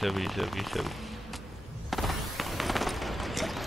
should be, should be, should.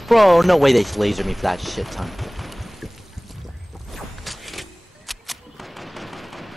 Bro, no way they laser me for that shit ton.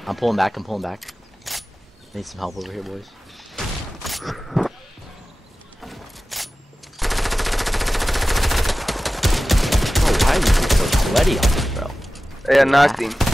I'm pulling back, I'm pulling back. Need some help over here, boys. Oh, why are you so sweaty on this, bro? Hey, I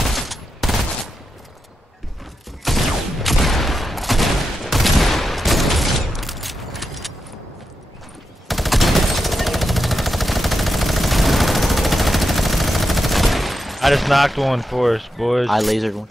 I just knocked one for us, boys. I lasered one.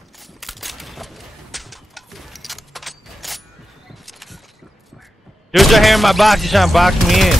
Dude's right here in my box. He's trying to box me in.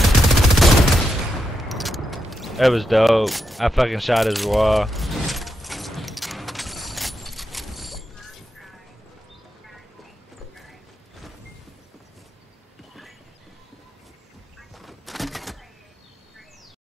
That was dope. I fucking shot his wall.